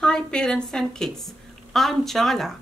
Hi parents and kids, I'm Jala.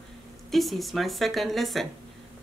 This is my second lesson.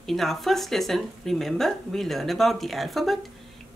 In our first lesson, remember we learned about the alphabet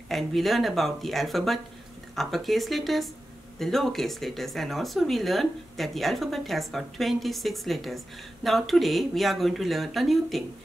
and we learned about the alphabet, the uppercase letters, the lowercase letters and also we learned that the alphabet has got 26 letters. Now today we are going to learn a new thing.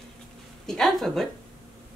The alphabet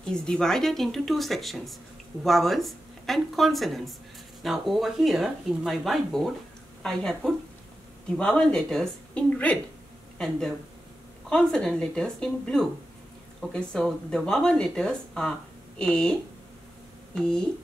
is divided into two sections, vowels and consonants. Now over here in my whiteboard, I have put the vowel letters in red and the consonant letters in blue. Okay, so the vowel letters are A, E,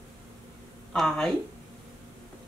I,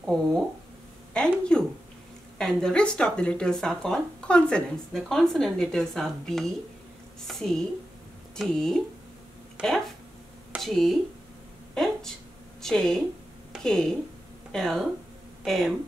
O and U. And the rest of the letters are called consonants. The consonant letters are B, C, D, F, G, H, J, K, L, M,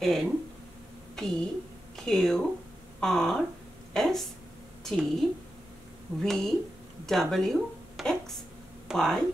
N, P, Q, R, S, T, V, W, X, Y,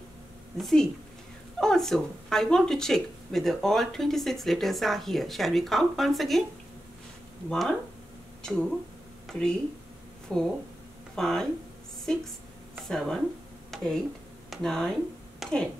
Z. Also, I want to check whether all 26 letters are here. Shall we count once again? 1, 2, 3, 4, 5, 6, 7, 8, 9, 10,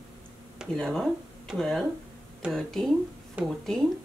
11, 12, 13, 14,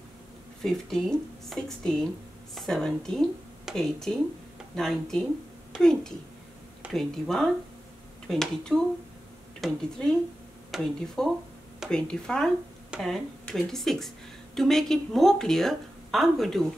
15, 16, 17, 18, 19, 20, 21, 22, 23, 24, 25 and 26. To make it more clear, I'm going to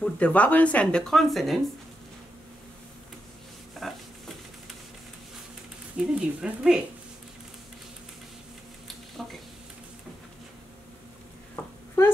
put the vowels and the consonants uh, in a different way. Okay.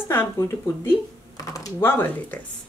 First I'm going to put the vowel letters.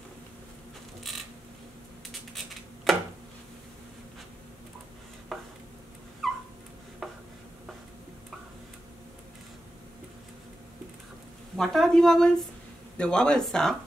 What are the vowels? The vowels are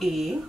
A,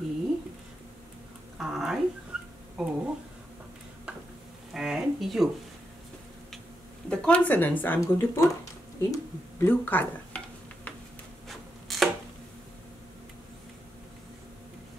E, I, O and U. The consonants I'm going to put in blue color.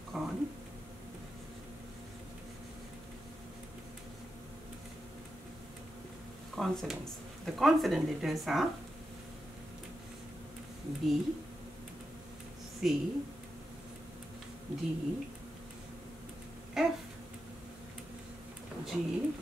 Con consonants. The consonant letters are B, C, D, F, G,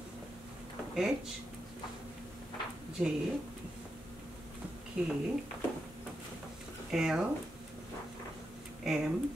H, J, K, L, M,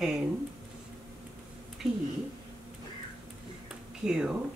N, P, Q,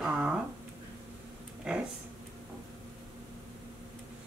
R, S,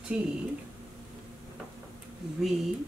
T, V,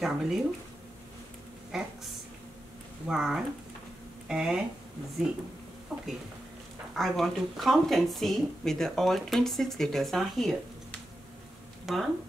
W, X, Y, and Z. Okay, I want to count and see whether all 26 letters are here. 1,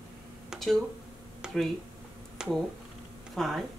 2, 3, 4, 5,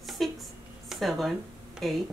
6, 7, 8,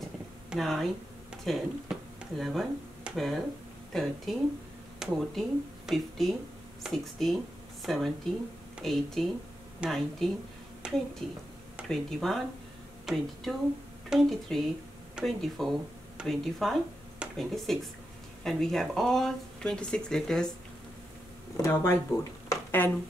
9, 10, 11, 12, 13, 14, 15, 16, 17, 18, 19, 20, 21, 22, 23, 24, 25, 26. And we have all 26 letters in our whiteboard. And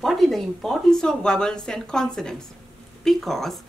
what is the importance of vowels and consonants? Because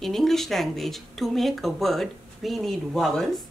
in English language, to make a word, we need vowels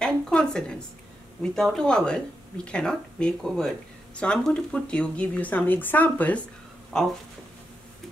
and consonants. Without a vowel, we cannot make a word. So I'm going to put you, give you some examples of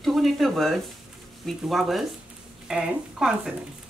two letter words with vowels and consonants.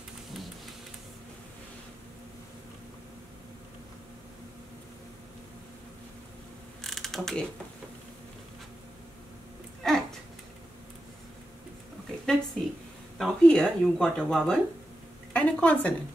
Okay. Act. Okay, let's see. Now here you got a vowel and a consonant.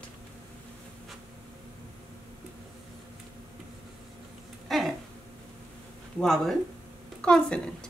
And vowel, consonant.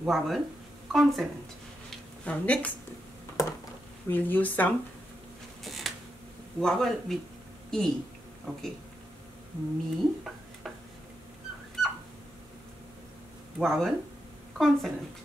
Vowel, consonant. Now next we'll use some vowel with E. Okay me vowel consonant.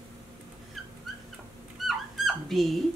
B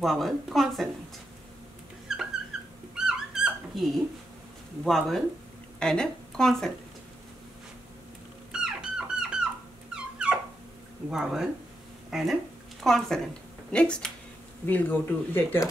vowel consonant. E vowel and a consonant. Vowel and a consonant. Next we'll go to letter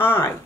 I.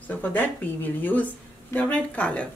So for that we will use the red color.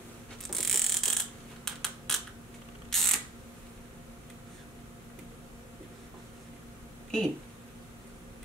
In.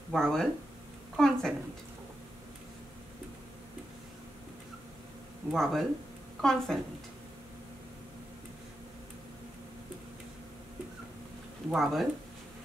Vowel. Consonant. Vowel. Consonant. Vowel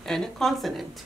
and a consonant.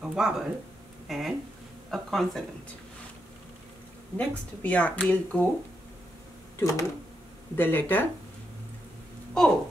A vowel and a consonant. Next we are we'll go to the letter O.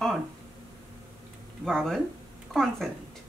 On. Vowel consonant.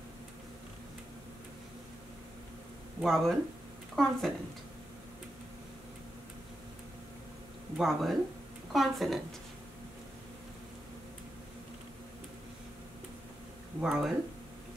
Vowel consonant. Vowel consonant vowel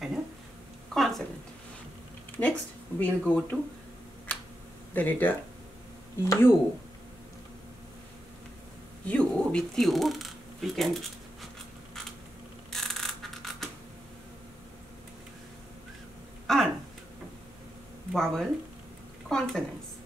and a consonant. Next we'll go to the letter U. U with U we can un vowel consonants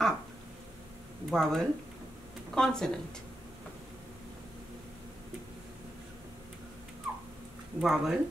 up. Vowel consonant vowel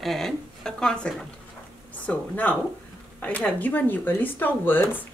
and a consonant. So now I have given you a list of words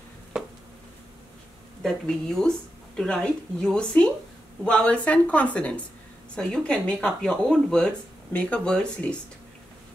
that we use to write using vowels and consonants. So you can make up your own words make a words list.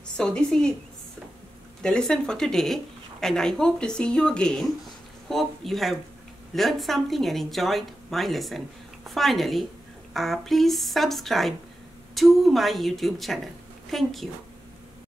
So this is the lesson for today and I hope to see you again. Hope you have learned something and enjoyed my lesson. Finally uh, please subscribe to my YouTube channel thank you